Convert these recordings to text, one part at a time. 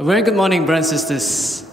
A very good morning, brothers and sisters.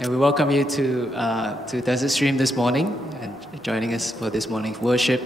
And we welcome you to, uh, to Desert Stream this morning and joining us for this morning's worship.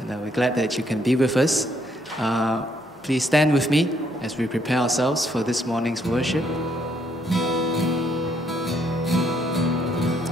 And uh, we're glad that you can be with us. Uh, please stand with me as we prepare ourselves for this morning's worship.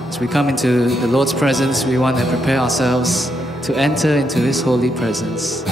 As we come into the Lord's presence, we want to prepare ourselves to enter into His holy presence,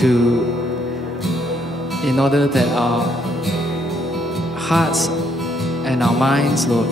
to, in order that our hearts and our minds, Lord,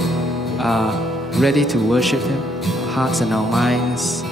are ready to worship Him. Our hearts and our minds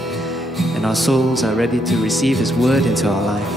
and our souls are ready to receive His word into our life.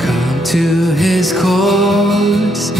Come to His courts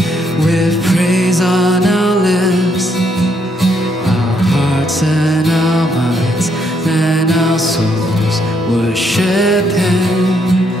with praise on our lips, our hearts and our minds and our souls worship Him.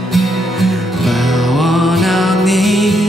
Bow on our knees,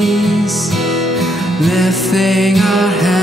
lifting our hands,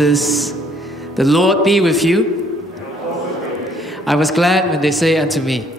The Lord be with you. I was glad when they say unto me,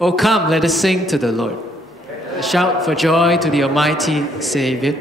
Oh, come, let us sing to the Lord. A shout for joy to the Almighty Savior.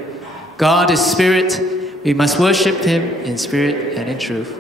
God is spirit. We must worship him in spirit and in truth.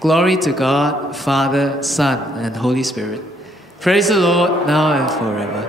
Glory to God, Father, Son, and Holy Spirit. Praise the Lord now and forever.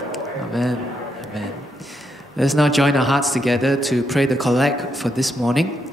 Let's now join our hearts together to pray the collect for this morning.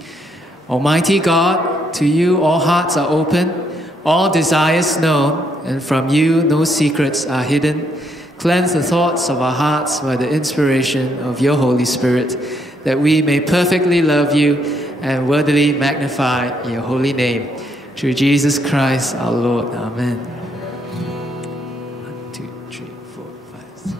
Almighty God, to you all hearts are open, all desires known, and from you no secrets are hidden. Cleanse the thoughts of our hearts by the inspiration of your Holy Spirit, that we may perfectly love you and worthily magnify your holy name. Through Jesus Christ our Lord. Amen.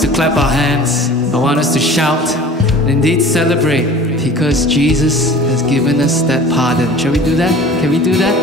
to clap our hands. I want us to shout and indeed celebrate because Jesus has given us that pardon. Shall we do that? Can we do that?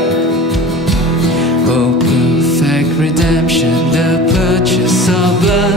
Oh, perfect redemption, the purchase of blood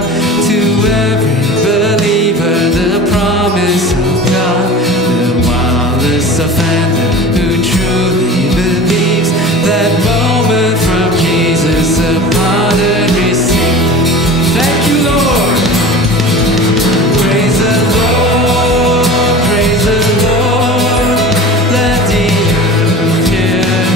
to every believer, the promise of God, the wildest offense.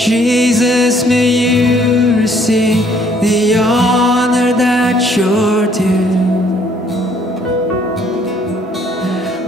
Jesus, may you receive the honor that you're due.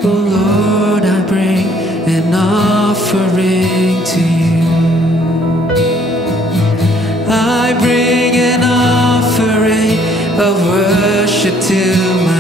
Oh Lord, I bring an offering to you. I bring an offering of worship to my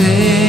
say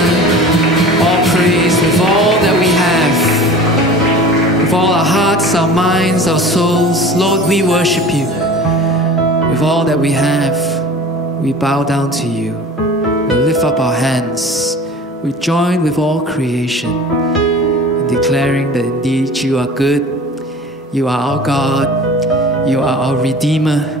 we have, we bow down to you. We lift up our hands. We join with all creation in declaring that indeed you are good. You are our God. You are our Redeemer.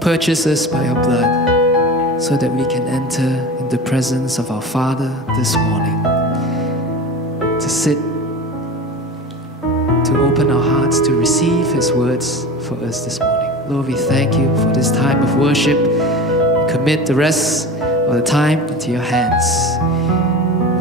Purchase us by your blood so that we can enter in the presence of our Father this morning. To sit, to open our hearts to receive His words for us this morning. Lord, we thank you for this time of worship. Commit the rest of the time into your hands.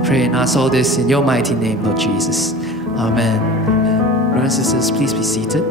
Pray and ask all this in your mighty name, Lord Jesus. Amen. Amen. Brothers and sisters, please be seated.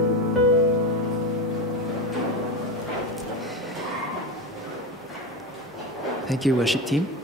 Thank you, worship team.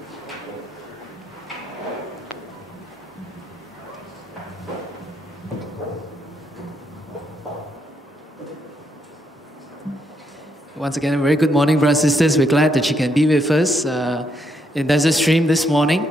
Once again, a very good morning, brothers and sisters. We're glad that you can be with us uh, in Desert Stream this morning,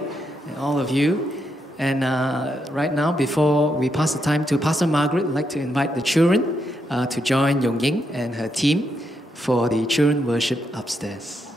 and all of you. And uh, right now, before we pass the time to Pastor Margaret, I'd like to invite the children uh, to join Yong Ying and her team for the children worship upstairs.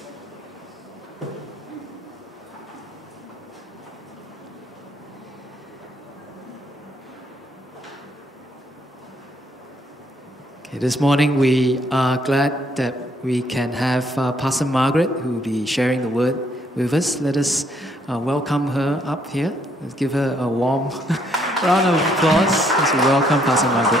This morning we are glad that we can have uh, Pastor Margaret who will be sharing the word with us. Let us uh, welcome her up here. Let's give her a warm round of applause as we welcome Pastor Margaret.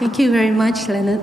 Thank you very much, Leonard.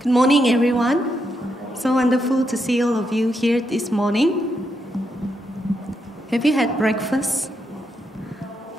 Good morning, everyone. So wonderful to see all of you here this morning. Have you had breakfast?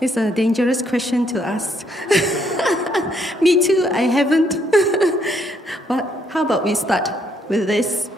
It's a dangerous question to ask. Me too, I haven't. but how about we start with this?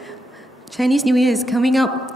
Chinese New Year is coming up.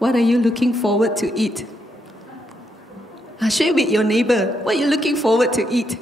What are you looking forward to eat? Uh, share with your neighbor. What are you looking forward to eat?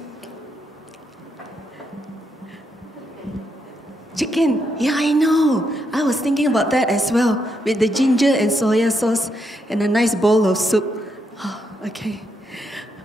Chicken. Yeah, I know. I was thinking about that as well, with the ginger and soya sauce and a nice bowl of soup. Oh, okay.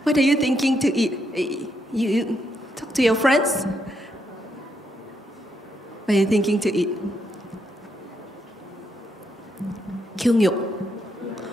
What are you thinking to eat? Eh, you, you talk to your friends? What are you thinking to eat? Kyungyuk.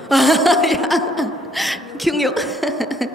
Kyungyuk.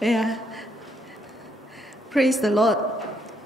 yeah. Praise the Lord,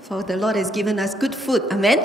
for the Lord has given us good food. Amen.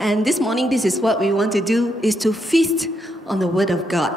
And this morning, this is what we want to do: is to feast on the Word of God.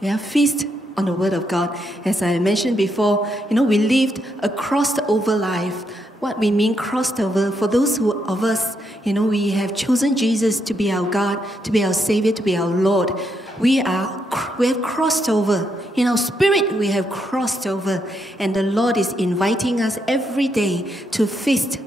Yeah, feast on the Word of God. As I mentioned before, you know, we lived a crossed over life. What we mean crossed over, for those who, of us, you know, we have chosen Jesus to be our God, to be our Savior, to be our Lord. We are, we have crossed over. In our spirit, we have crossed over. And the Lord is inviting us every day to feast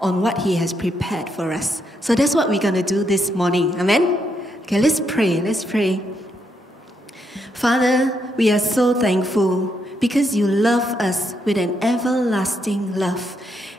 on what He has prepared for us. So that's what we're going to do this morning. Amen? Okay, let's pray. Let's pray. Father, we are so thankful because you love us with an everlasting love.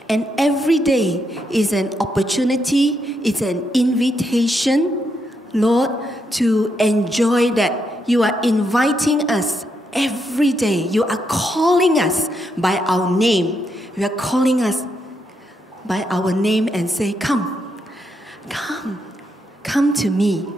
And every day is an opportunity, it's an invitation, Lord, to enjoy that. You are inviting us every day. You are calling us by our name. You are calling us by our name and say, Come, come, come to me,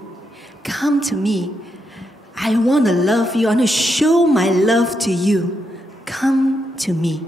come to me. I want to love you. I want to show my love to you. Come to me.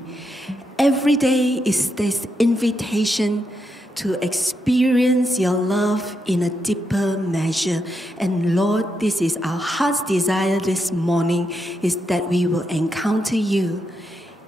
Every day is this invitation to experience your love in a deeper measure. And Lord, this is our heart's desire this morning is that we will encounter you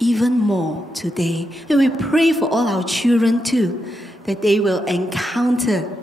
even more today. And we pray for all our children too, that they will encounter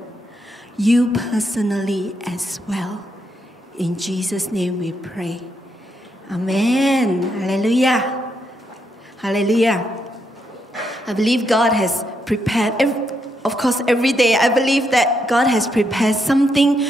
you personally as well. In Jesus' name we pray. Amen. Hallelujah. Hallelujah. I believe God has prepared, of course, every day, I believe that God has prepared something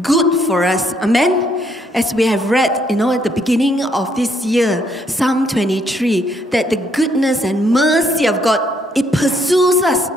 good for us. Amen. As we have read, you know, at the beginning of this year, Psalm 23, that the goodness and mercy of God, it pursues us.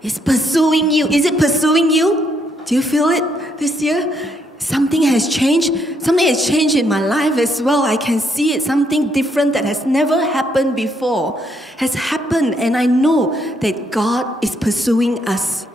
It's pursuing you. Is it pursuing you? Do you feel it this year? Something has changed. Something has changed in my life as well. I can see it. Something different that has never happened before has happened. And I know that God is pursuing us.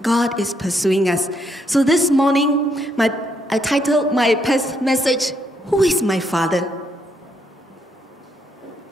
God is pursuing us. So this morning, my, I titled my past message, Who is my Father?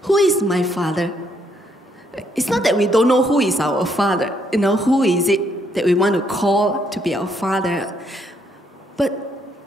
Who is my Father? It's not that we don't know who is our Father. You know, who is it that we want to call to be our Father?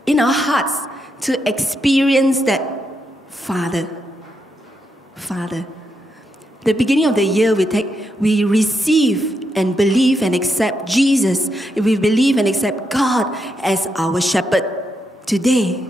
In our hearts, to experience that Father. Father. The beginning of the year, we take, we receive and believe and accept Jesus, we believe and accept God as our shepherd today,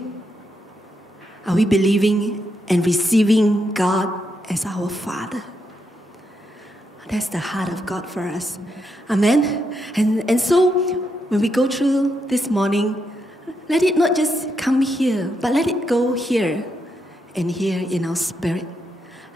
are we believing and receiving God as our Father? That's the heart of God for us. Amen. And, and so when we go through this morning, let it not just come here, but let it go here and here in our spirit.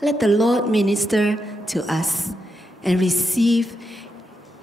Let the Lord minister to us and receive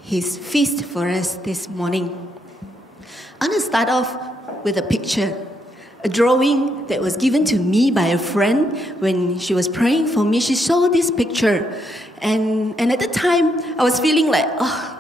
his feast for us this morning. I'm going to start off with a picture, a drawing that was given to me by a friend when she was praying for me. She saw this picture, and, and at the time, I was feeling like, oh,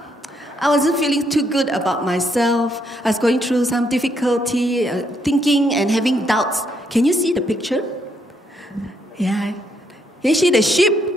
I wasn't feeling too good about myself. I was going through some difficulty, uh, thinking and having doubts. Can you see the picture? Yeah. You see the sheep?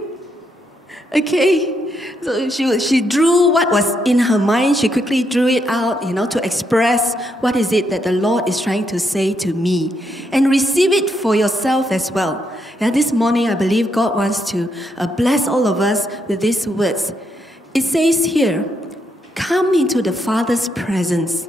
Okay. So she, she drew what was in her mind. She quickly drew it out, you know, to express what is it that the Lord is trying to say to me. And receive it for yourself as well. Yeah, this morning, I believe God wants to uh, bless all of us with these words. It says here, come into the Father's presence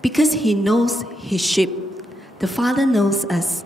because he knows his sheep. The Father knows us.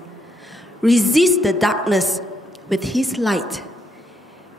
Resist the darkness with his light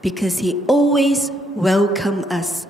because He always welcomes us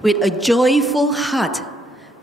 with a joyful heart,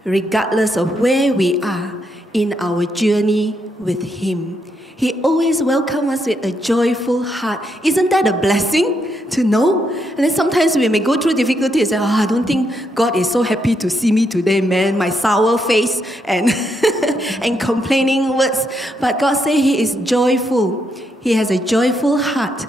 regardless of where we are in our journey with Him. He always welcomes us with a joyful heart. Isn't that a blessing to know? And then sometimes we may go through difficulties and say, oh, I don't think God is so happy to see me today, man. My sour face and, and complaining words. But God says He is joyful. He has a joyful heart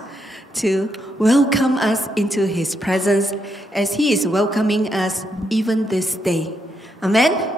to welcome us into His presence as He is welcoming us even this day. Amen?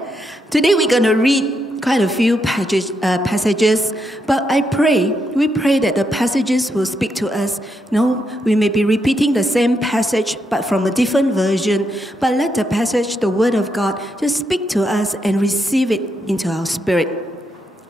Today we're going to read quite a few uh, passages, but I pray, we pray that the passages will speak to us. No, we may be repeating the same passage, but from a different version, but let the passage, the Word of God, just speak to us and receive it into our spirit.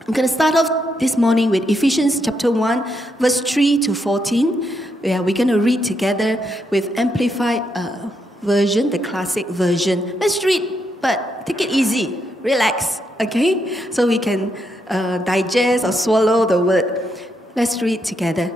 I'm going to start off this morning with Ephesians chapter 1, verse 3 to 14 yeah, we're going to read together with amplified uh, version, the classic version. Let's read, but take it easy, relax, okay? So we can uh, digest or swallow the word. Let's read together.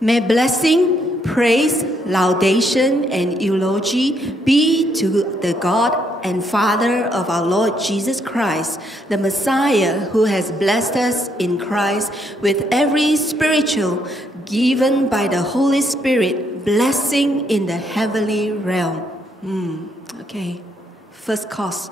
May blessing, praise, laudation, and eulogy be to the God and Father of our Lord Jesus Christ, the Messiah who has blessed us in Christ with every spiritual given by the Holy Spirit blessing in the heavenly realm. Mm, okay, first cause.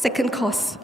Second cause.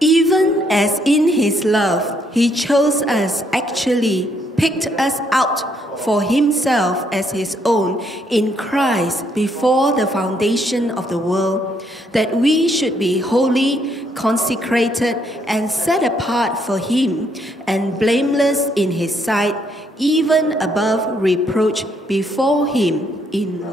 Even as in his love, he chose us, actually picked us out for himself as his own in Christ before the foundation of the world, that we should be holy consecrated and set apart for him and blameless in his sight, even above reproach before him in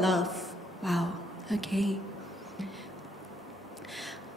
love. Wow, okay.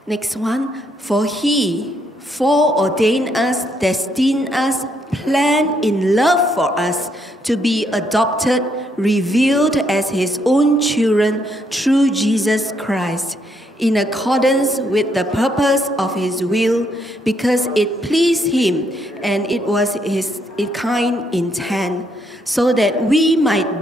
Next one, for he foreordained us, destined us, planned in love for us to be adopted revealed as his own children through Jesus Christ, in accordance with the purpose of his will, because it pleased him and it was his kind intent, so that we might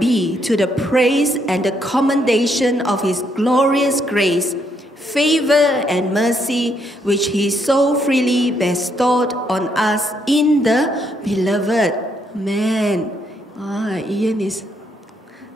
be to the praise and the commendation of his glorious grace favor and mercy which he so freely bestowed on us in the beloved. Man, ah, Ian is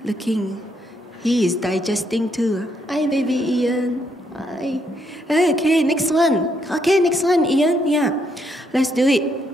looking, he is digesting too. Hi, baby Ian. Hi. Okay, next one. Okay, next one, Ian. Yeah, let's do it.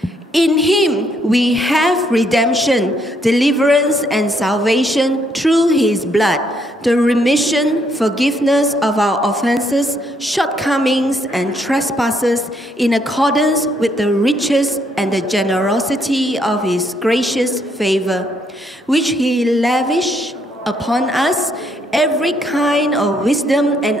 In him we have redemption, deliverance, and salvation through his blood, the remission, forgiveness of our offenses, shortcomings, and trespasses in accordance with the riches and the generosity of his gracious favor, which he lavished upon us every kind of wisdom and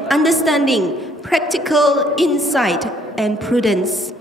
understanding, practical insight and prudence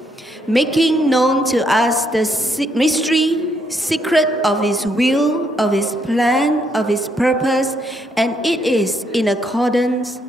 making known to us the mystery, secret of His will, of His plan, of His purpose, and it is in accordance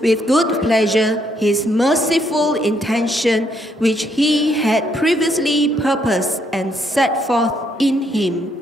with good pleasure His merciful intention, which He had previously purposed and set forth in Him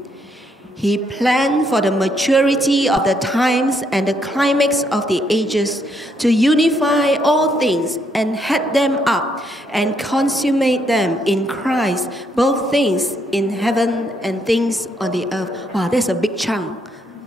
he planned for the maturity of the times and the climax of the ages to unify all things and head them up and consummate them in Christ, both things in heaven and things on the earth. Wow, that's a big chunk.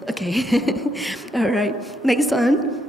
Okay. all right. Next one.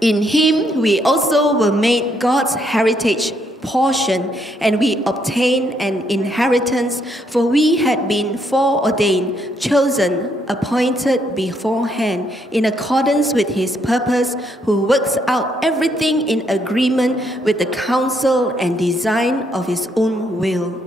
In him we also were made God's heritage portion, and we obtain an inheritance, for we had been foreordained, chosen, appointed beforehand, in accordance with his purpose, who works out everything in agreement with the counsel and design of his own will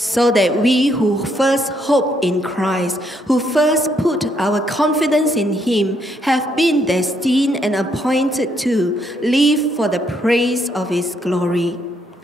so that we who first hope in Christ, who first put our confidence in Him, have been destined and appointed to live for the praise of His glory.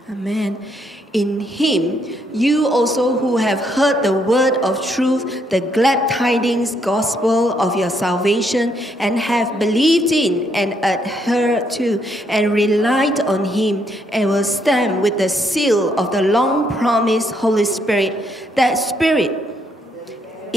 Amen. In him, you also who have heard the word of truth, the glad tidings gospel of your salvation, and have believed in and adhered to and relied on him, and will stand with the seal of the long promised Holy Spirit. That Spirit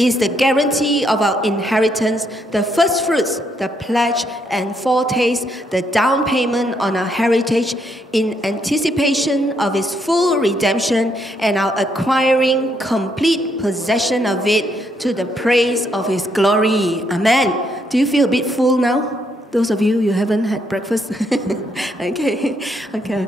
is the guarantee of our inheritance, the first fruits, the pledge and foretaste, the down payment on our heritage in anticipation of its full redemption and our acquiring complete possession of it to the praise of his glory. Amen. Do you feel a bit full now? Those of you you haven't had breakfast? okay. Okay.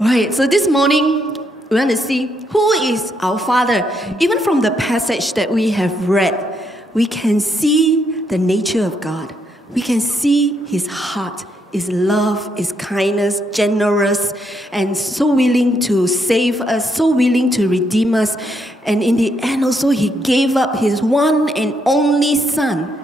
Right. So this morning we want to see who is our Father. Even from the passage that we have read, we can see the nature of God. We can see His heart, His love, His kindness, generous, and so willing to save us, so willing to redeem us. And in the end, also, He gave up His one and only Son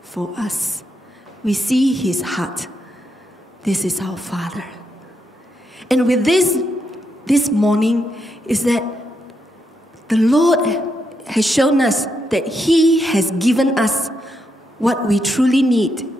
for us. We see His heart. This is our Father. And with this this morning is that the Lord has shown us that He has given us what we truly need.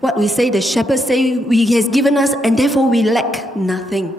What we say, the shepherd say, He has given us, and therefore we lack nothing.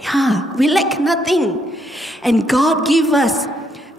Yeah, we lack nothing. And God gave us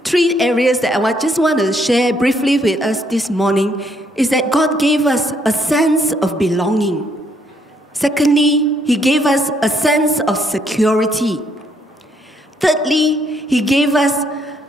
three areas that I just want to share briefly with us this morning is that God gave us a sense of belonging. Secondly, He gave us a sense of security. Thirdly, He gave us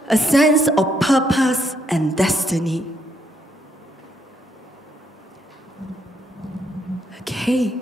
a sense of purpose and destiny. Okay,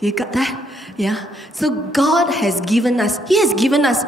you got that? Yeah. So God has given us, He has given us,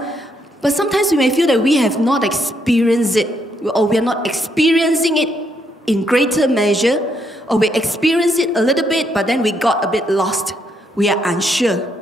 but sometimes we may feel that we have not experienced it, or we are not experiencing it in greater measure, or we experienced it a little bit, but then we got a bit lost we are unsure.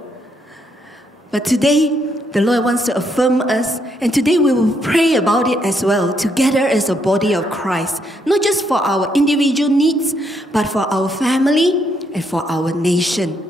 But today, the Lord wants to affirm us, and today we will pray about it as well, together as a body of Christ, not just for our individual needs, but for our family and for our nation.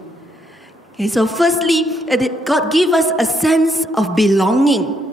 Okay, so firstly, uh, God give us a sense of belonging.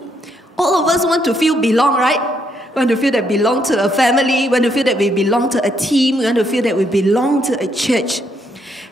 All of us want to feel belong, right? We want to feel that belong to a family. We want to feel that we belong to a team. We want to feel that we belong to a church.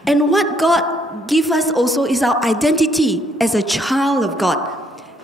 And what God give us also is our identity as a child of God.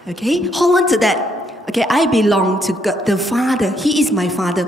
Okay, hold on to that. Okay, I belong to God, the Father. He is my Father.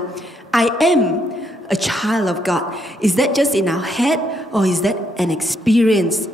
I am a child of God. Is that just in our head or is that an experience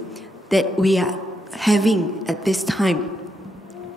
that we are having at this time?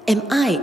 Am I,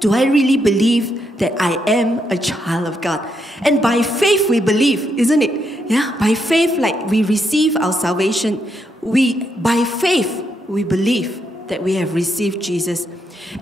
do I really believe that I am a child of God? And by faith we believe, isn't it? Yeah, by faith, like we receive our salvation, we by faith we believe that we have received Jesus.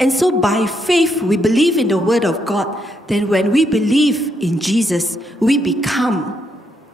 And so by faith we believe in the word of God. Then when we believe in Jesus, we become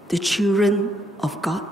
the children of God.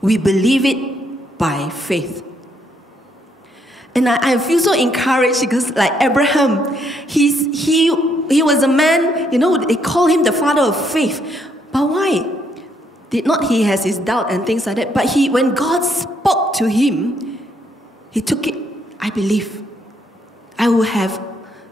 We believe it by faith. And I, I feel so encouraged because, like Abraham, he's, he, he was a man, you know, they call him the father of faith. But why? Did not he has his doubt and things like that? But he, when God spoke to him, he took it. I believe. I will have,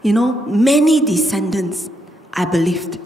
you know, many descendants. I believed.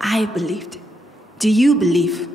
I believed. Do you believe?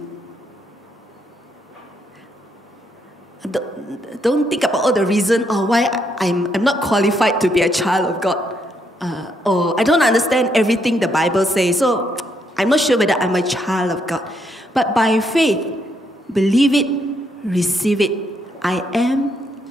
Don't think about all the reason or why I'm, I'm not qualified to be a child of God. Uh, or I don't understand everything the Bible says, so I'm not sure whether I'm a child of God. But by faith, believe it, receive it. I am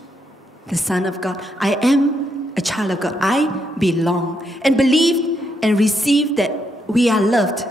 the Son of God. I am a child of God. I belong. And believe and receive that we are loved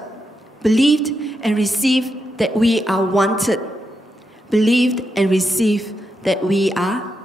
believed and receive that we are wanted, believed and received that we are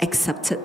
accepted.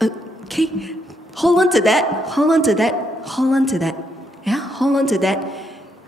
Okay, hold on to that, hold on to that, hold on to that. Yeah, hold on to that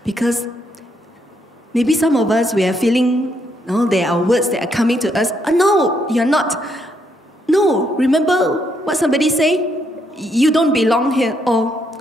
because maybe some of us we are feeling no, there are words that are coming to us. Oh, no, you're not. No, remember what somebody say? You don't belong here. Or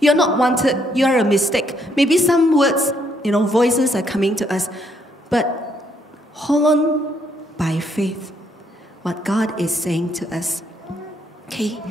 you're not wanted. You're a mistake. Maybe some words, you know, voices are coming to us. But hold on by faith what God is saying to us. Okay,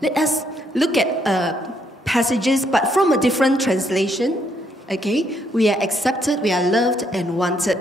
let us look at uh, passages, but from a different translation. Okay, we are accepted, we are loved and wanted.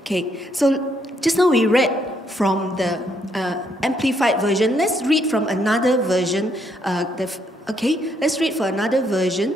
Okay, so just now we read from the uh, amplified version. Let's read from another version, uh, the Okay, let's read for another version.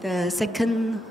The second.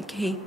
Okay.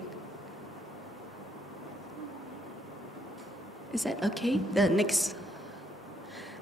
Is that okay? The next.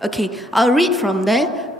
Okay, I'll read from there.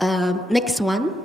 Uh, next one.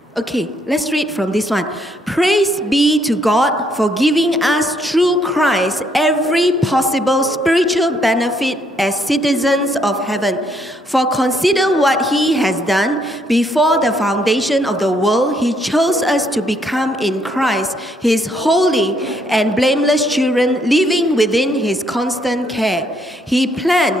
Okay, let's read from this one. Praise be to God for giving us through Christ every possible spiritual benefit as citizens of heaven. For consider what he has done before the foundation of the world. He chose us to become in Christ his holy and blameless children, living within his constant care. He planned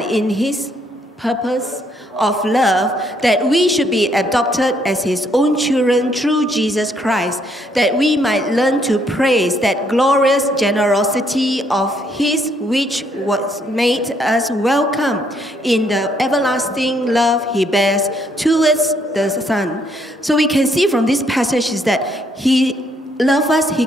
in his purpose of love that we should be adopted as his own children through Jesus Christ, that we might learn to praise that glorious generosity of his which was made us welcome in the everlasting love he bears towards the Son. So we can see from this passage is that he loved us, he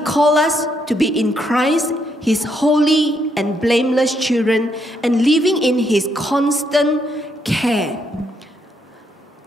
called us to be in Christ, his holy and blameless children, and living in his constant care.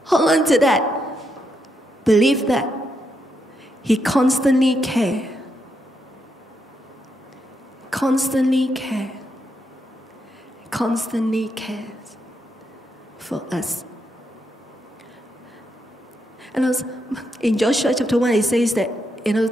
Hold on to that. Believe that. He constantly care. Constantly care. Constantly cares for us. And in Joshua chapter 1, it says that, you know,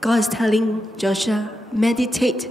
God is telling Joshua, meditate.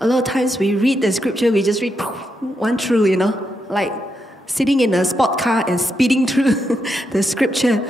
A lot of times we read the scripture, we just read one through, you know, like sitting in a sport car and speeding through the scripture.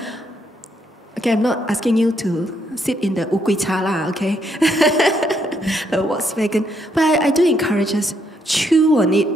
Okay, I'm not asking you to sit in the Ukui Chala, okay? the Volkswagen. But I, I do encourage us, to chew on it.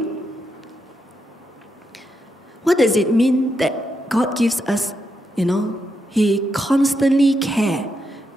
What does it mean that God gives us, you know, He constantly care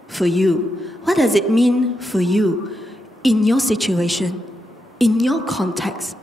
for you? What does it mean for you? in your situation, in your context.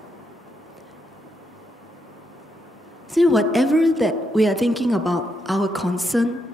See, whatever that we are thinking about, our concern,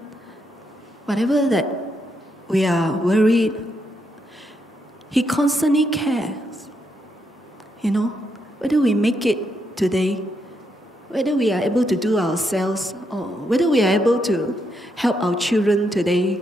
whatever that we are worried, He constantly cares. You know, whether we make it today, whether we are able to do ourselves, or whether we are able to help our children today,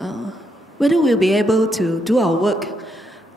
uh, whether we'll be able to do our work,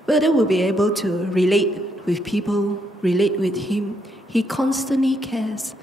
whether we'll be able to relate with people, relate with Him, He constantly cares.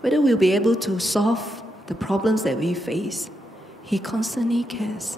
Whether we'll be able to solve the problems that we face, He constantly cares.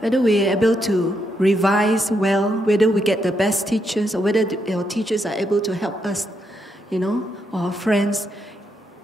Whether we're able to revise well, whether we get the best teachers, or whether our teachers are able to help us, you know, or our friends,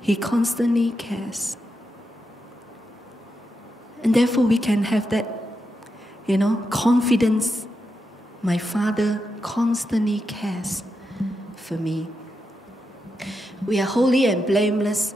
He constantly cares. And therefore, we can have that, you know, confidence. My Father constantly cares for me. We are holy and blameless,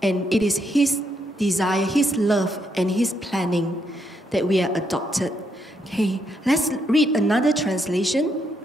and it is His desire, His love, and His planning that we are adopted. Okay, let's read another translation.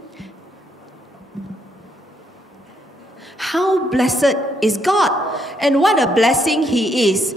How blessed is God, and what a blessing He is.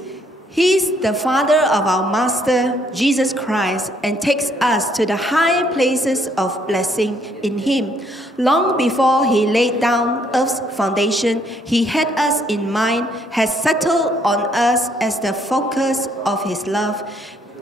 He's the Father of our Master, Jesus Christ, and takes us to the high places of blessing in Him. Long before He laid down earth's foundation, He had us in mind, has settled on us as the focus of His love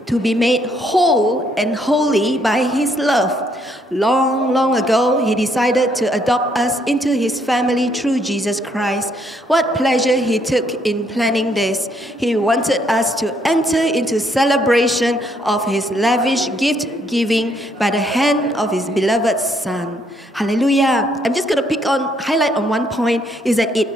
to be made whole and holy by His love. Long, long ago, He decided to adopt us into His family through Jesus Christ. What pleasure He took in planning this. He wanted us to enter into celebration of His lavish gift giving by the hand of His beloved Son. Hallelujah. I'm just going to pick on, highlight on one point is that it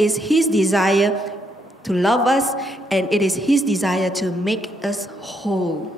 is His desire to love us and it is His desire to make us whole.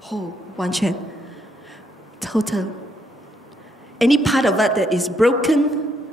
Whole, 完全 total. Any part of us that is broken,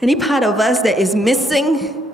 any part of us that is missing,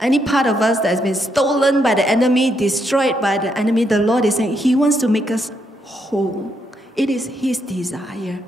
any part of us that has been stolen by the enemy, destroyed by the enemy, the Lord is saying He wants to make us whole. It is His desire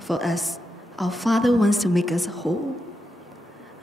for us. Our Father wants to make us whole.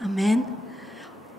Amen.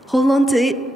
Hold on to it.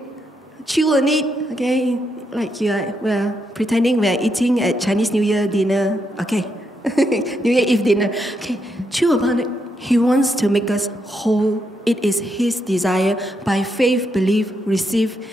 Chew on it, okay? Like you are, we're pretending we're eating at Chinese New Year dinner. Okay. New Year Eve dinner. Okay, chew about it. He wants to make us whole. It is His desire. By faith, believe, receive,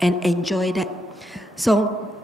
and enjoy that. So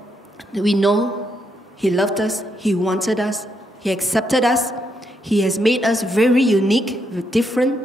we know He loved us, He wanted us, He accepted us, He has made us very unique, different.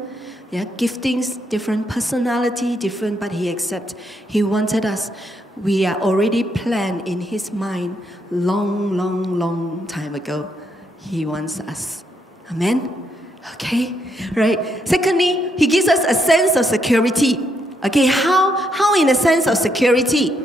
Yeah, giftings, different personality, different, but He accepts. He wanted us we are already planned in his mind long, long, long time ago. He wants us. Amen? Okay, right. Secondly, he gives us a sense of security. Okay, how, how in a sense of security?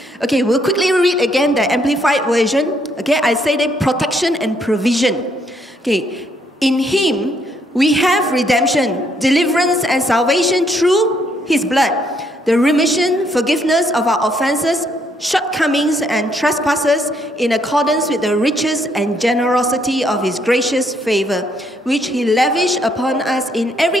Okay, we'll quickly read again the amplified version. Okay, I say that protection and provision. Okay, in him we have redemption, deliverance, and salvation through his blood the remission, forgiveness of our offenses, shortcomings, and trespasses in accordance with the riches and generosity of His gracious favor, which He lavished upon us in every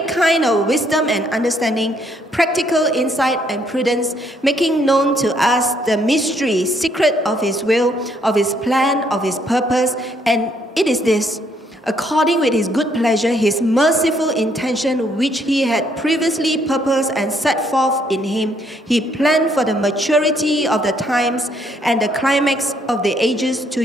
kind of wisdom and understanding, practical insight and prudence, making known to us the mystery, secret of His will, of His plan, of His purpose, and it is this according with his good pleasure, his merciful intention, which he had previously purposed and set forth in him, he planned for the maturity of the times and the climax of the ages to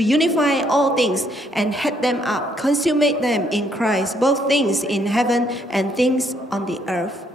unify all things and head them up, consummate them in Christ, both things in heaven and things on the earth.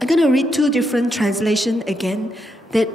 I'm going to read two different translations again that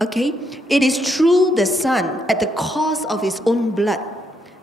okay it is true the son at the cost of his own blood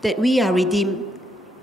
that we are redeemed,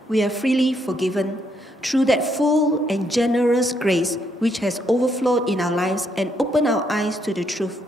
we are freely forgiven through that full and generous grace which has overflowed in our lives and opened our eyes to the truth.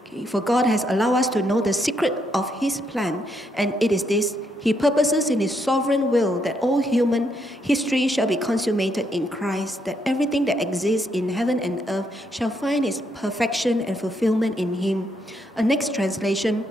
Okay, for God has allowed us to know the secret of His plan, and it is this He purposes in His sovereign will that all human history shall be consummated in Christ, that everything that exists in heaven and earth shall find its perfection and fulfillment in Him. A next translation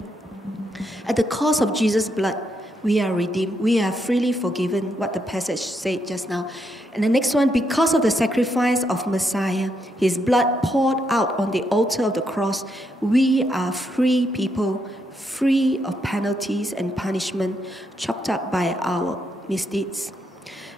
At the cost of Jesus' blood, we are redeemed. We are freely forgiven, what the passage said just now. And the next one, because of the sacrifice of Messiah, his blood poured out on the altar of the cross, we are free people, free of penalties and punishment chalked up by our misdeeds.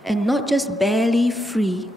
And not just barely free,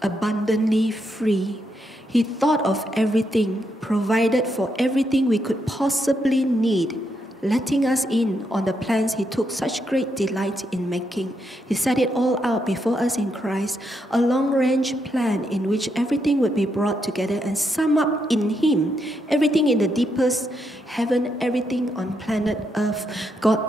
abundantly free. He thought of everything, provided for everything we could possibly need letting us in on the plans He took such great delight in making. He set it all out before us in Christ, a long range plan in which everything would be brought together and sum up in Him. Everything in the deepest heaven, everything on planet Earth. God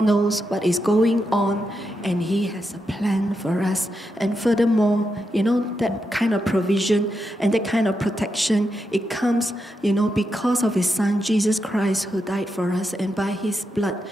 knows what is going on and He has a plan for us. And furthermore, you know, that kind of provision and that kind of protection, it comes, you know, because of His Son, Jesus Christ, who died for us and by His blood.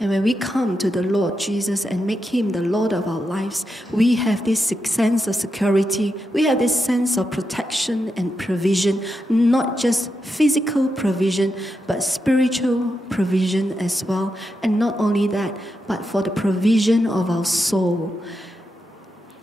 And when we come to the Lord Jesus and make Him the Lord of our lives, we have this sense of security. We have this sense of protection and provision, not just physical provision, but spiritual provision as well. And not only that, but for the provision of our soul.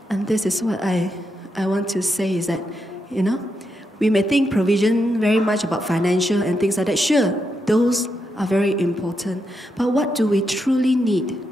And this is what I, I want to say is that, you know, we may think provision very much about financial and things like that. Sure, those are very important. But what do we truly need?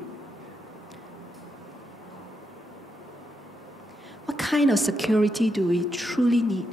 What kind of security do we truly need?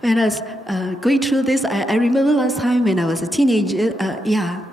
When I was uh, going through this, I, I, remember last time when I was a teenager, uh, yeah,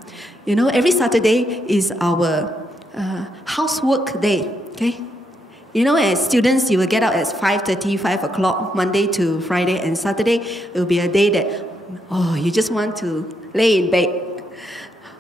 you know, every Saturday is our uh, housework day, okay? You know, as students, you will get out at 5.30, 5 o'clock, Monday to Friday, and Saturday it will be a day that oh, you just want to lay in bed.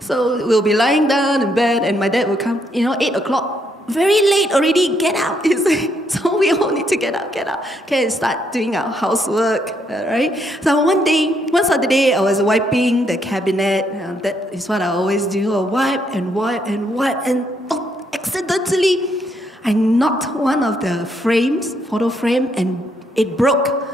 So we'll be lying down in bed, and my dad will come, you know, 8 o'clock, very late already, get out. so we all need to get out, get out. Okay, start doing our housework, right? So one day, one Saturday, I was wiping the cabinet. Uh, that is what I always do. I wipe and wipe and wipe, and oh, accidentally, I knocked one of the frames, photo frame, and it broke.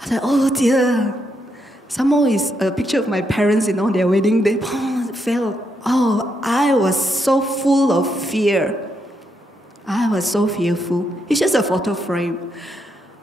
I said, oh dear, some more is a picture of my parents, you know, their wedding day. Oh, fell. Oh, I was so full of fear. I was so fearful. It's just a photo frame.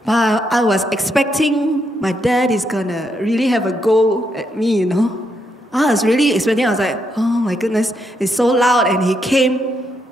But I was expecting my dad is gonna really have a go at me, you know. I was really expecting, I was like, oh my goodness, it's so loud. And he came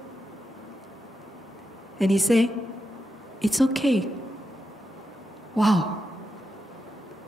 and he said, it's okay. Wow.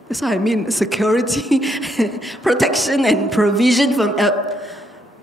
That's what I mean security, protection, and provision from, uh,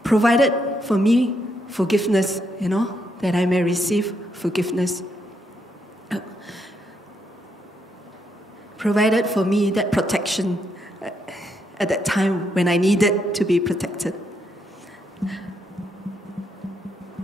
provided for me forgiveness, you know, that I may receive forgiveness. Uh, provided for me that protection uh, at that time when I needed to be protected.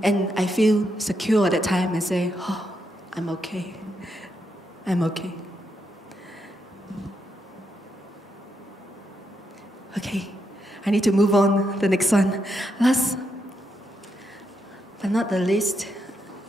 And I feel secure at that time and say, oh, I'm okay. I'm okay. Okay, I need to move on. The next one. Last, but not the least,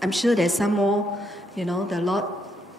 I'm sure there's some more, you know, the Lord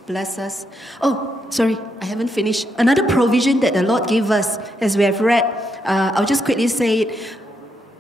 bless us. Oh, sorry, I haven't finished. Another provision that the Lord gave us, as we have read, uh, I'll just quickly say it,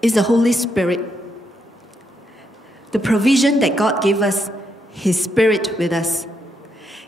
is the Holy Spirit. The provision that God gave us, His Spirit with us.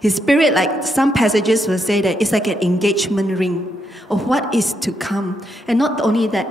His Spirit, like some passages will say that it's like an engagement ring of what is to come. And not only that,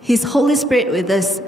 His Holy Spirit with us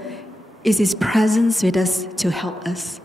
is His presence with us to help us.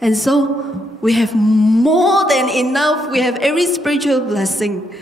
And so we have more than enough. We have every spiritual blessing.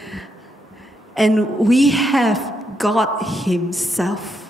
And we have God Himself.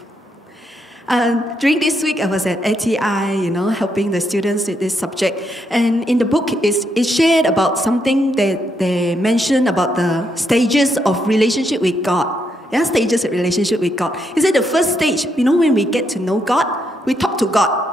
Um, during this week, I was at ATI, you know, helping the students with this subject. And in the book, it's, it's shared about something that they mentioned about the stages of relationship with God. Yeah, stages of relationship with God. He said the first stage, you know, when we get to know God, we talk to God.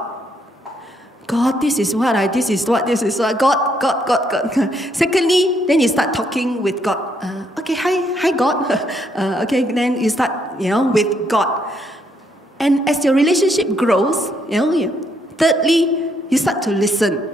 God, this is what I, this is what, this is what, God, God, God, God. Secondly, then you start talking with God. Uh, okay, hi, hi, God. Uh, okay, then you start, you know, with God. And as your relationship grows, you know, thirdly, you start to listen.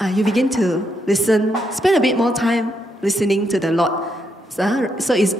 Uh, you begin to listen, spend a bit more time listening to the Lord. So, so it's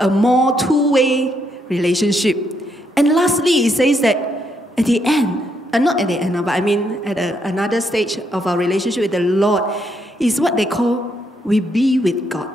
a more two way relationship. And lastly, it says that at the end, uh, not at the end, but I mean at a, another stage of our relationship with the Lord, is what they call we be with God.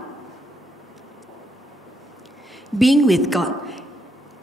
Being with God.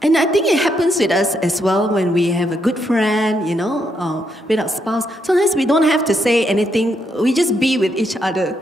And I think it happens with us as well when we have a good friend, you know, or with our spouse. Sometimes we don't have to say anything, we just be with each other.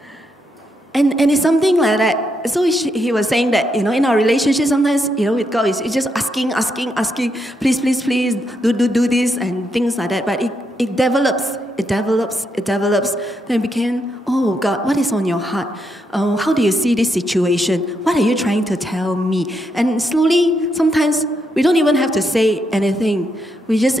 And, and it's something like that. So he, was saying that, you know, in our relationship, sometimes, you know, with God, it's, it's just asking, asking, asking, please, please, please, do, do, do this, and things like that. But it, it develops, it develops, it develops. Then it became, oh, God, what is on your heart? Oh, how do you see this situation? What are you trying to tell me? And slowly, sometimes we don't even have to say anything. We're just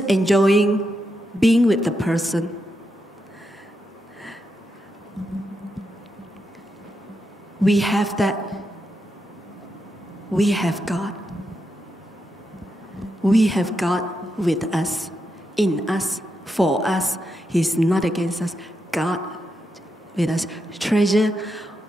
enjoying being with the person. We have that. We have God. We have God with us, in us, for us. He's not against us. God with us. Treasure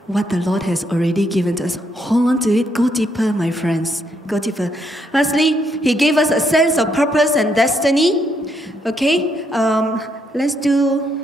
what the Lord has already given to us. Hold on to it. Go deeper, my friends. Go deeper. Lastly, He gave us a sense of purpose and destiny. Okay, um, let's do.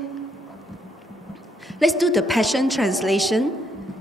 Let's do the Passion Translation.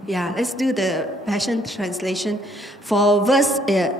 Yeah, let's do the Passion Translation for verse uh,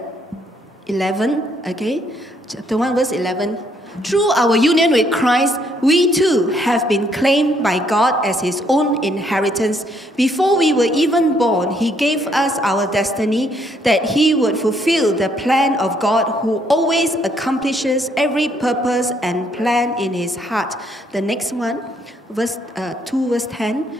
11, okay? Chapter 1, verse 11. Through our union with Christ, we too have been claimed by God as His own inheritance. Before we were even born, He gave us our destiny that He would fulfill the plan of God who always accomplishes every purpose and plan in His heart. The next one, verse uh, 2, verse 10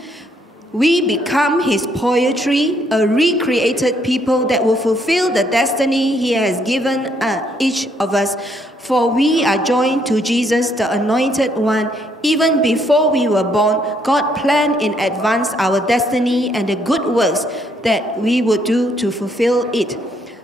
we become his poetry, a recreated people that will fulfill the destiny he has given uh, each of us. For we are joined to Jesus, the anointed one. Even before we were born, God planned in advance our destiny and the good works that we would do to fulfill it.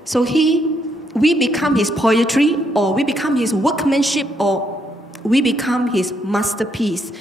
So he, we become his poetry, or we become his workmanship, or we become his masterpiece.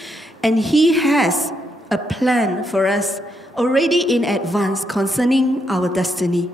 And he has a plan for us already in advance concerning our destiny.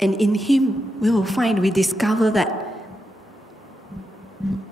And in Him, we will find, we discover that.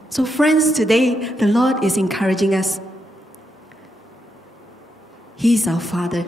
So, friends, today the Lord is encouraging us. He's our Father.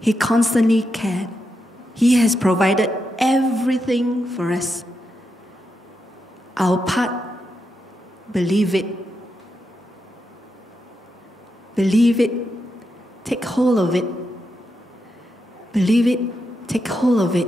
He constantly cared. He has provided everything for us. Our part, believe it, Believe it, take hold of it. Believe it, take hold of it.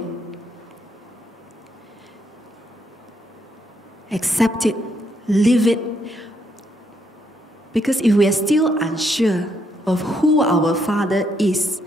Accept it, live it. Because if we are still unsure of who our Father is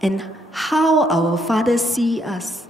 and how our Father sees us,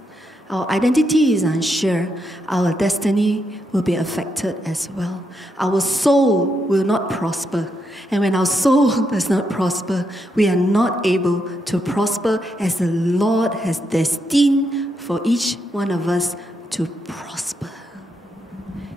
our identity is unsure, our destiny will be affected as well. Our soul will not prosper and when our soul does not prosper, we are not able to prosper as the Lord has destined for each one of us to prosper.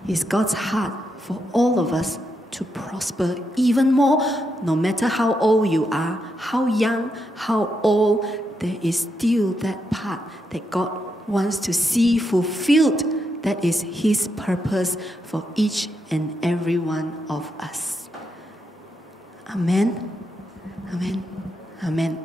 It's God's heart for all of us to prosper even more, no matter how old you are, how young, how old, there is still that part that God wants to see fulfilled. That is His purpose for each and every one of us. Amen. Amen. Amen.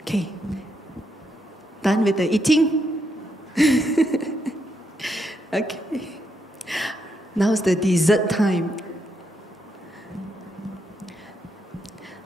Okay. Done with the eating? okay. Now it's the dessert time.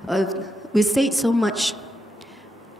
Uh, we said so much,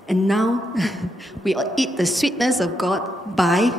and now we eat the sweetness of God by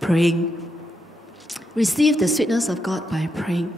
praying receive the sweetness of God by praying.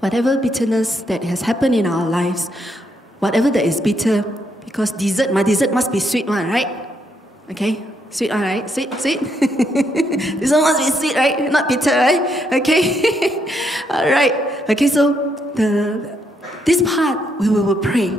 Whatever bitterness that has happened in our lives, whatever that is bitter, because dessert, my dessert must be sweet one, right? Okay, sweet one, right? Sweet, sweet. this one must be sweet, right? Not bitter, right? Okay. all right. Okay, so the this part we will pray,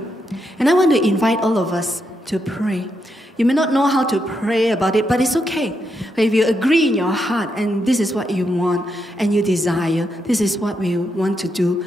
and I want to invite all of us to pray. You may not know how to pray about it, but it's okay. If you agree in your heart and this is what you want and you desire, this is what we want to do,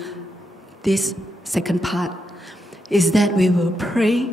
this second part. is that we will pray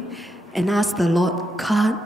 and ask the Lord, God,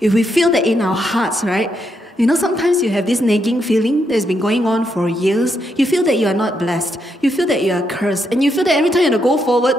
if we feel that in our hearts, right? You know, sometimes you have this nagging feeling that's been going on for years. You feel that you are not blessed. You feel that you are cursed. And you feel that every time you go forward,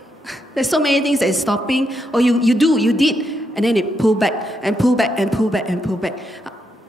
there's so many things that is stopping. Or you, you do, you did, and then it pull back and pull back and pull back and pull back.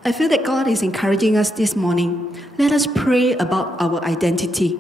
I feel that God is encouraging us this morning. Let us pray about our identity.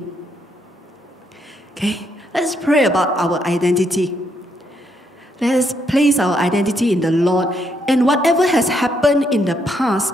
Okay? Let's pray about our identity. Let us place our identity in the Lord. And whatever has happened in the past,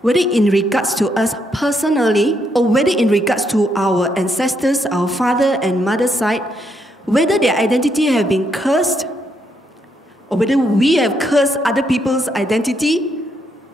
whether in regards to us personally or whether in regards to our ancestors, our father and mother side, whether their identity have been cursed or whether we have cursed other people's identity,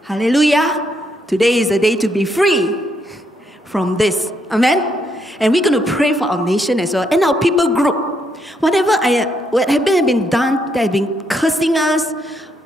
hallelujah, today is the day to be free from this. Amen? And we're going to pray for our nation as well and our people group. Whatever I, what have been done that has been cursing us,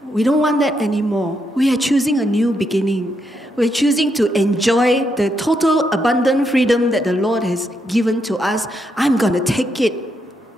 we don't want that anymore. We are choosing a new beginning. We're choosing to enjoy the total abundant freedom that the Lord has given to us. I'm going to take it.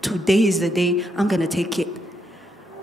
Today is the day I'm going to take it.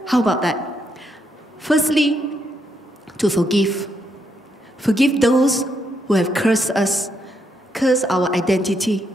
How about that? Firstly, to forgive. Forgive those who have cursed us, cursed our identity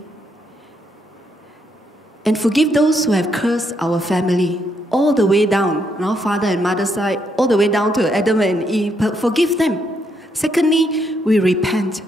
and forgive those who have cursed our family, all the way down, our father and mother side, all the way down to Adam and Eve. But Forgive them. Secondly, we repent.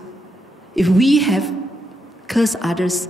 If we have cursed others'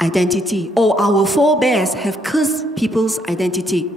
identity, or our forebears have cursed people's identity,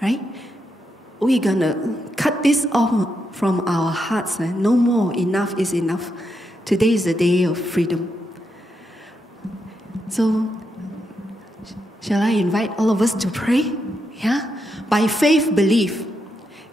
right? We're gonna cut this off from our hearts. Eh? No more. Enough is enough. Today is the day of freedom. So Shall I invite all of us to pray? Yeah? By faith, believe.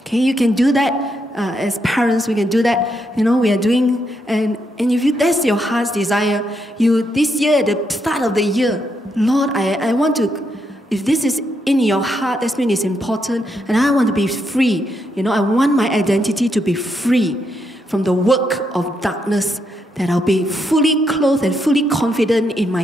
Okay, you can do that uh, as parents. We can do that. You know, we are doing, and, and if you that's your heart's desire, you this year, the start of the year, Lord, I, I want to, if this is in your heart, that means it's important, and I want to be free. You know, I want my identity to be free from the work of darkness, that I'll be fully clothed and fully confident in my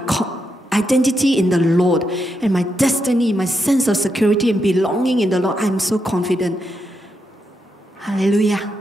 identity in the Lord and my destiny, my sense of security and belonging in the Lord, I'm so confident. Hallelujah.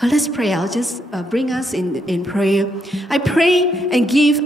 Well, let's pray. I'll just uh, bring us in, in prayer. I pray and give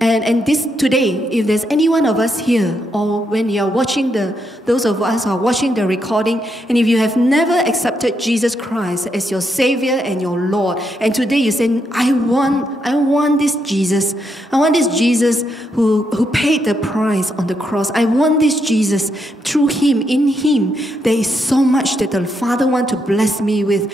and, and this today, if there's any one of us here, or when you're watching the, those of us are watching the recording, and if you have never accepted Jesus Christ as your Savior and your Lord, and today you say, I want, I want this Jesus. I want this Jesus who, who paid the price on the cross. I want this Jesus through Him, in Him. There is so much that the Father wants to bless me with.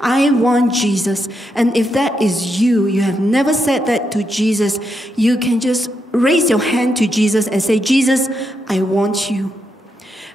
I want Jesus. And if that is you, you have never said that to Jesus, you can just raise your hand to Jesus and say, Jesus, I want you.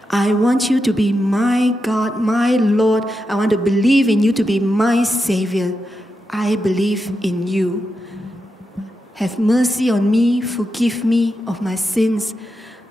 I want you to be my God, my Lord. I want to believe in you to be my Savior. I believe in you. Have mercy on me, forgive me of my sins.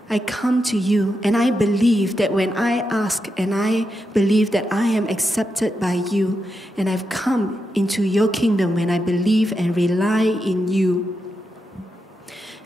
I come to you and I believe that when I ask and I believe that I am accepted by you and I've come into your kingdom when I believe and rely in you.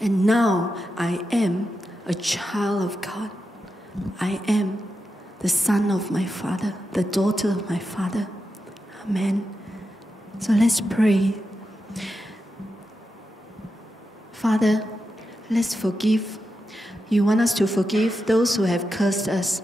And now I am a child of God. I am the son of my father, the daughter of my father. Amen. So let's pray. Father, let's forgive. You want us to forgive those who have cursed us.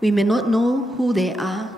We may not know who they are.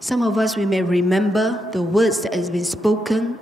Some of us, we may remember the words that has been spoken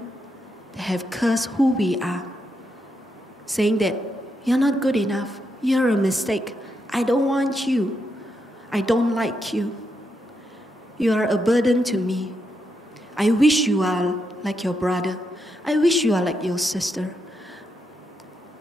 have cursed who we are, saying that you're not good enough, you're a mistake, I don't want you, I don't like you, you are a burden to me. I wish you are like your brother, I wish you are like your sister.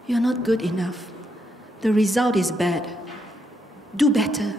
You're not good enough. The result is bad. Do better.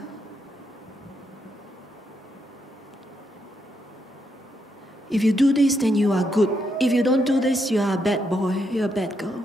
If you do this, then you are good. If you don't do this, you are a bad boy, you're a bad girl.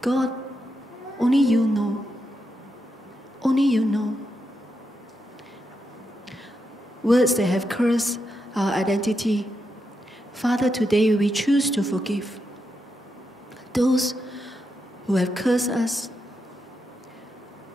God, only you know. Only you know. Words that have cursed our identity. Father, today we choose to forgive those who have cursed us,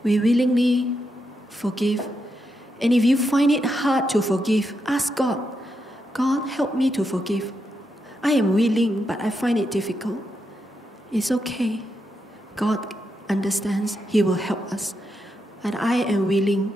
we willingly forgive. And if you find it hard to forgive, ask God, God, help me to forgive. I am willing, but I find it difficult. It's okay. God understands, He will help us. And I am willing.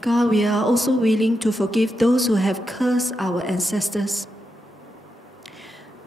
God, we are also willing to forgive those who have cursed our ancestors.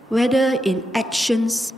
Whether in actions,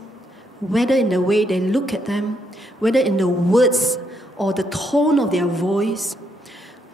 whether in the way they look at them, whether in the words or the tone of their voice,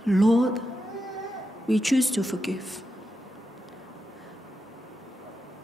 Lord, we choose to forgive.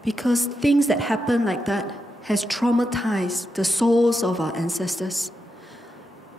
Because things that happen like that has traumatized the souls of our ancestors,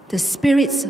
the spirits,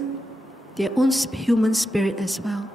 their own human spirit as well.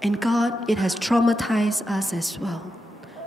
And God, it has traumatized us as well,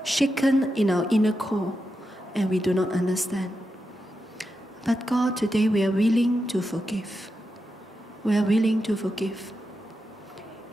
shaken in our inner core, and we do not understand. But God, today we are willing to forgive. We are willing to forgive.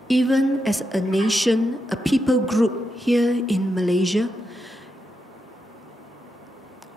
Even as a nation, a people group here in Malaysia,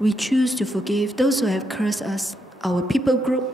we choose to forgive those who have cursed us, our people group.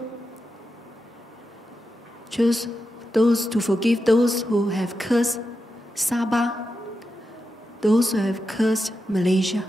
Choose those to forgive those who have cursed Sabah, those who have cursed Malaysia.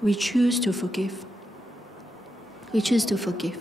We choose to forgive. We choose to forgive.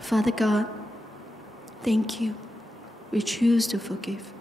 Father God, thank you. We choose to forgive.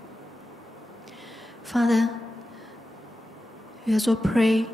Father, we also pray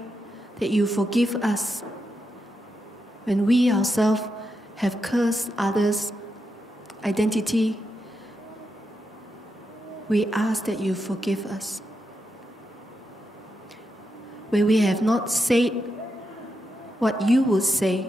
that you forgive us when we ourselves have cursed others' identity, we ask that you forgive us. When we have not said what you would say,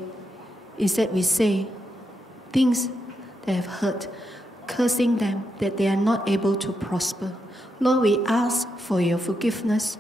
instead we say things that have hurt, cursing them that they are not able to prosper. Lord, we ask for your forgiveness.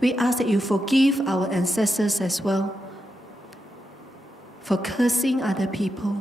We ask that you forgive our ancestors as well for cursing other people.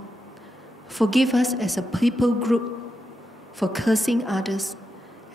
Forgive us as a people group for cursing others,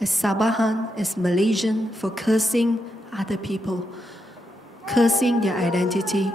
as Sabahan, as Malaysian, for cursing other people, cursing their identity.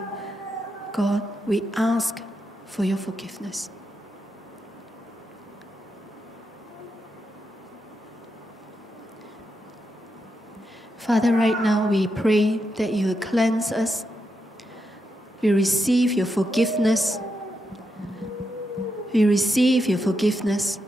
God, we ask for your forgiveness. Father, right now we pray that you cleanse us we receive your forgiveness. We receive your forgiveness.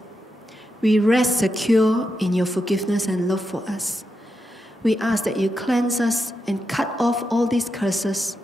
We rest secure in your forgiveness and love for us. We ask that you cleanse us and cut off all these curses.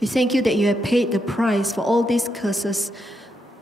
We thank you that you have paid the price for all these curses,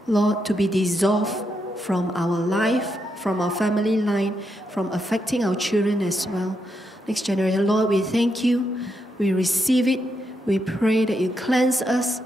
Lord, to be dissolved from our life, from our family line, from affecting our children as well. Next generation, Lord, we thank you. We receive it we pray that you cleanse us,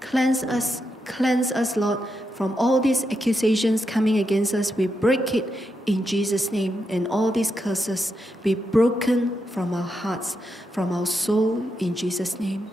cleanse us, cleanse us, Lord, from all these accusations coming against us. We break it in Jesus' name, and all these curses be broken from our hearts, from our soul, in Jesus' name.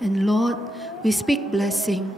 And Lord, we speak blessing.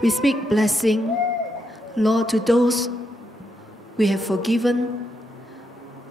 We speak blessing, Lord, to those we have forgiven,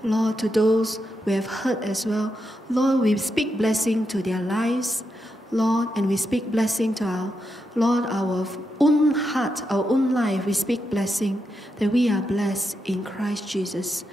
Lord, to those we have hurt as well. Lord, we speak blessing to their lives. Lord, and we speak blessing to our Lord, our own heart, our own life. We speak blessing that we are blessed in Christ Jesus.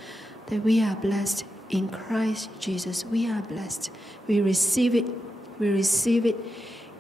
That we are blessed in Christ Jesus. We are blessed. We receive it. We receive it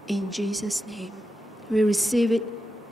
in Jesus' name. We receive it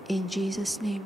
in Jesus' name.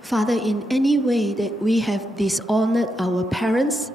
Father, in any way that we have dishonored our parents,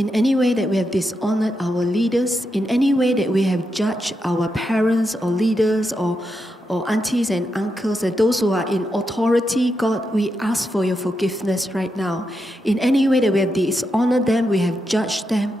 in any way that we have dishonored our leaders, in any way that we have judged our parents or leaders or, or aunties and uncles and those who are in authority, God, we ask for your forgiveness right now. In any way that we have dishonored them, we have judged them.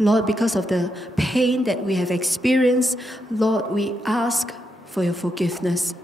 Lord, because of the pain that we have experienced, Lord, we ask for your forgiveness.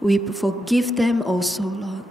We forgive them also, Lord,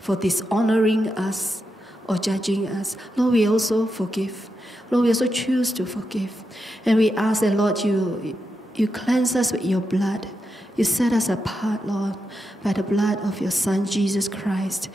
for dishonoring us or judging us. Lord, we also forgive. Lord, we also choose to forgive. And we ask that, Lord, you, you cleanse us with your blood. You set us apart, Lord, by the blood of your Son, Jesus Christ.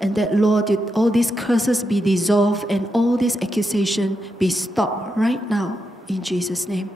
And that, Lord, all these curses be dissolved and all this accusation be stopped right now in Jesus' name.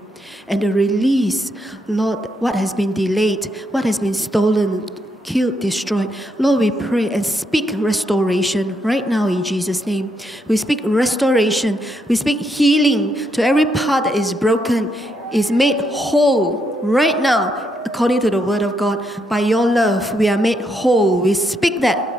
And the release, Lord, what has been delayed, what has been stolen, killed, destroyed. Lord, we pray and speak restoration right now in Jesus' name. We speak restoration. We speak healing to every part that is broken, is made whole right now, according to the word of God. By your love, we are made whole. We speak that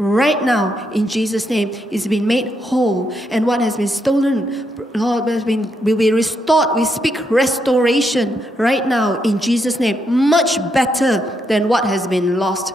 right now in Jesus' name is being made whole. And what has been stolen, Lord, has been will be restored. We speak restoration right now in Jesus' name. Much better than what has been lost.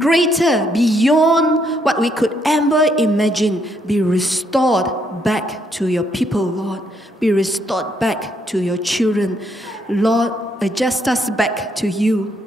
Greater beyond what we could ever imagine. Be restored back to your people, Lord. Be restored back to your children. Lord, adjust us back to you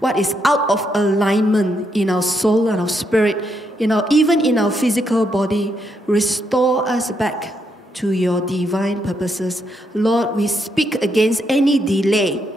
what is out of alignment in our soul and our spirit you know, even in our physical body, restore us back to your divine purposes. Lord, we speak against any delay,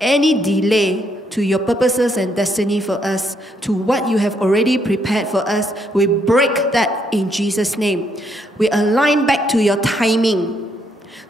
any delay to your purposes and destiny for us, to what you have already prepared for us. We break that in Jesus' name. We align back to your timing.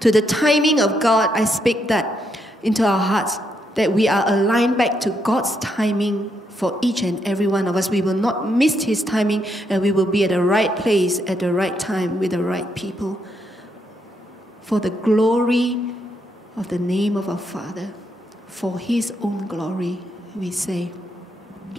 To the timing of God, I speak that into our hearts, that we are aligned back to God's timing for each and every one of us. We will not miss His timing and we will be at the right place at the right time with the right people. For the glory of the name of our Father, for His own glory, we say,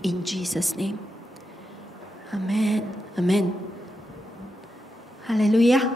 in Jesus' name. Amen. Amen. Hallelujah.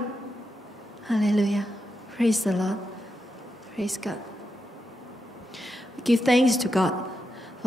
Hallelujah. Praise the Lord. Praise God. Give thanks to God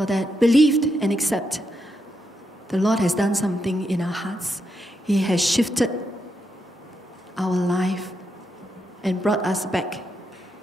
that believed and accept the Lord has done something in our hearts. He has shifted our life and brought us back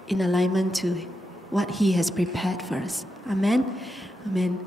in alignment to what He has prepared for us. Amen. Amen.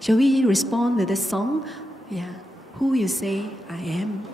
Shall we respond with this song? Yeah. Who you say I am.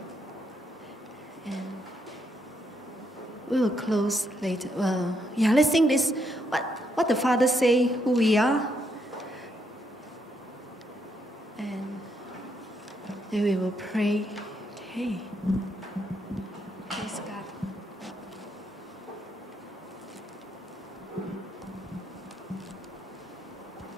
And we will close later. Well, yeah, let's sing this. What what the Father say who we are. Then we will pray. Okay. Praise God.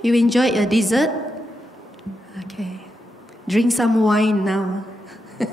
You enjoy your dessert? Okay. Drink some wine now.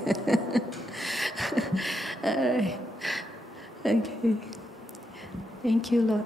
okay. Thank you, Lord.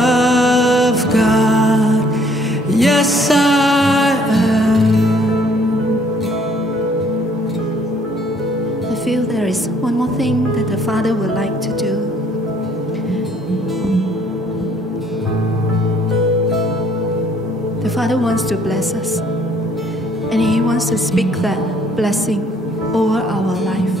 To bless us, and He wants to speak that blessing over our life.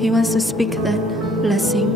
He wants to speak that blessing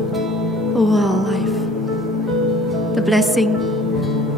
over our life. The blessing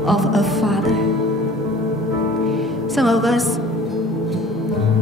of a father. Some of us,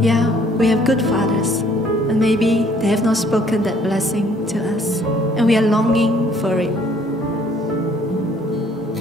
yeah, we have good fathers, and maybe they have not spoken that blessing to us, and we are longing for it.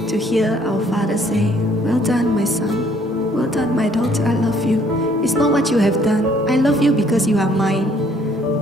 To hear our father say, Well done, my son. Well done, my daughter. I love you. It's not what you have done. I love you because you are mine.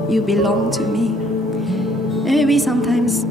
You belong to me. And maybe sometimes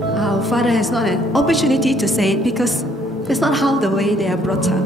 uh, our father has not an opportunity to say it because that's not how the way they are brought up.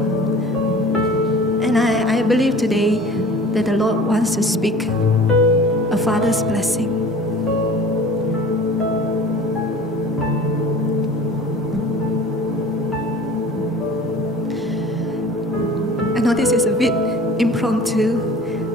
And I, I believe today that the Lord wants to speak father's blessing. I know this is a bit impromptu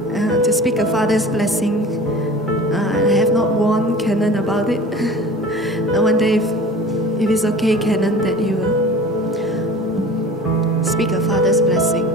uh, to speak a father's blessing. Uh, I have not warned Canon about it. I wonder if, if it's okay, Canon, that you speak a father's blessing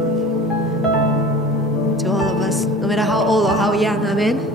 to all of us, no matter how old or how young, amen?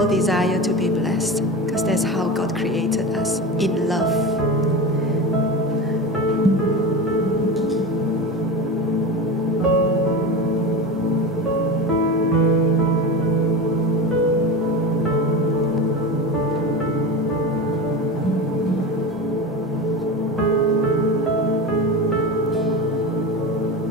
All desire to be blessed because that's how God created us in love.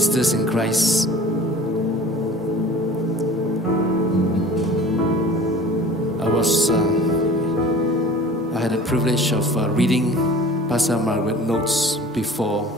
Sisters in Christ, I was, uh, I had the privilege of uh, reading Pastor Margaret notes before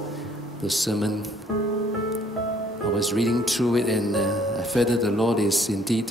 the sermon. I was reading through it and uh, I felt that the Lord is indeed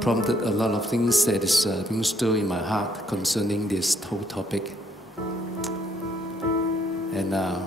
prompted a lot of things that is uh, being stirred in my heart concerning this whole topic. And uh,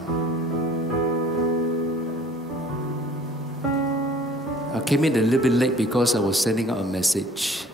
came in a little bit late because I was sending out a message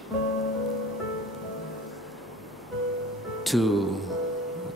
to,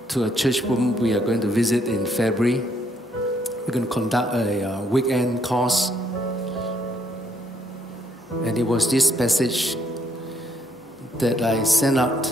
to a church whom we are going to visit in February. We're going to conduct a uh, weekend course. And it was this passage that I sent out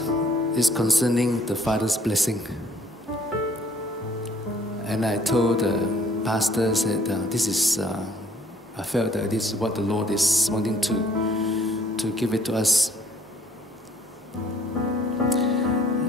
is concerning the Father's blessing. And I told the pastor said, uh, this is, uh, I felt that this is what the Lord is wanting to, to give it to us.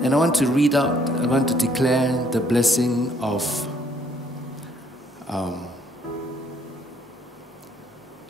And I want to read out, I want to declare the blessing of, um,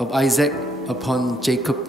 of Isaac upon Jacob.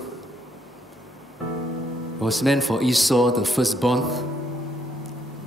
It was meant for Esau, the firstborn,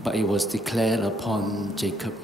but it was declared upon Jacob.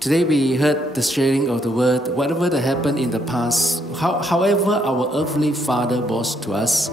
Today we heard the sharing of the word, whatever that happened in the past, how, however our earthly father was to us,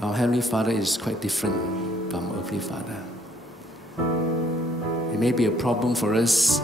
our heavenly father is quite different from our earthly father. It may be a problem for us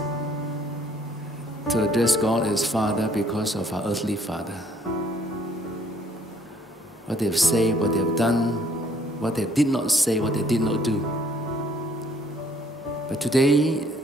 to address God as Father because of our earthly father. What they've said, what they've done, what they did not say, what they did not do. But today,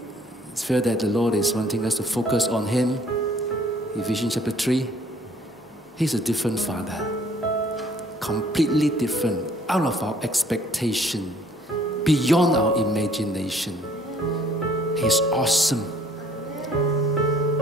it's fair that the Lord is wanting us to focus on Him. Ephesians chapter 3. He's a different Father, completely different, out of our expectation, beyond our imagination. He's awesome.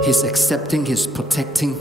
He's accepting, He's protecting.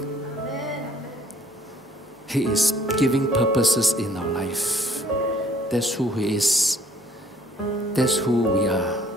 He is giving purposes in our life. That's who He is. That's who we are.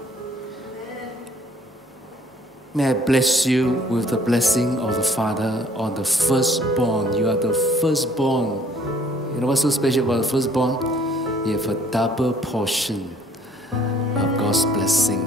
May I bless you with the blessing of the Father on the firstborn. You are the firstborn. You know what's so special about the firstborn? You have a double portion of God's blessing.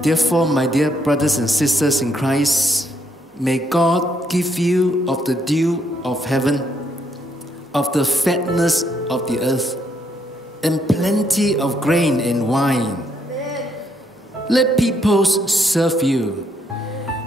Therefore, my dear brothers and sisters in Christ, may God give you of the dew of heaven, of the fatness of the earth, and plenty of grain and wine let peoples serve you,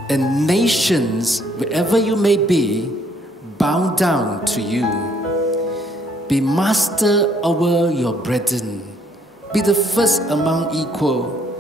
and nations, wherever you may be, bow down to you. Be master over your brethren. Be the first among equal.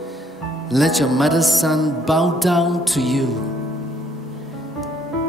Let your mother's son bow down to you.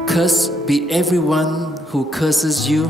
Cursed be everyone who curses you,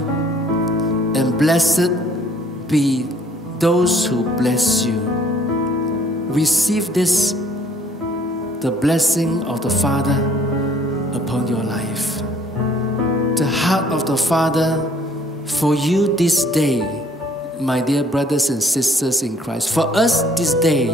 and blessed be those who bless you receive this, the blessing of the Father upon your life. The heart of the Father for you this day, my dear brothers and sisters in Christ, for us this day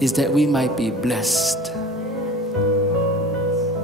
is that we might be blessed.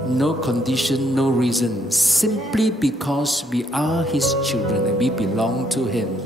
No condition, no reason, simply because we are His children and we belong to Him.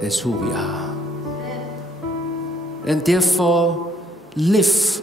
That's who we are and therefore live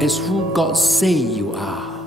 as who God say you are.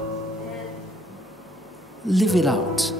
Live it out.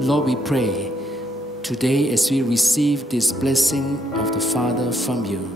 Lord, we pray today as we receive this blessing of the Father from you.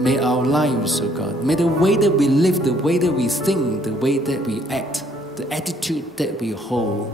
May our lives, oh God, may the way that we live, the way that we think, the way that we act, the attitude that we hold,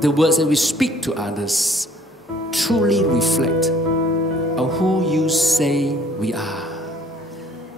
the words that we speak to others truly reflect of who you say we are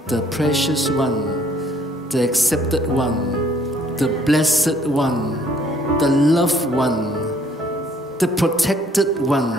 the precious one, the accepted one, the blessed one, the loved one, the protected one,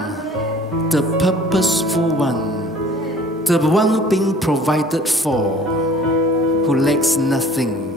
the purposeful one, the one being provided for, who lacks nothing.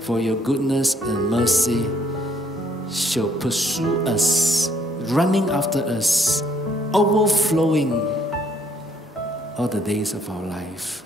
For your goodness and mercy shall pursue us, running after us, overflowing all the days of our life.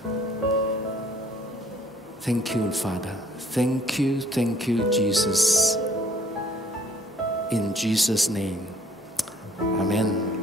Thank you, Father. Thank you, thank you, Jesus. In Jesus' name. Amen.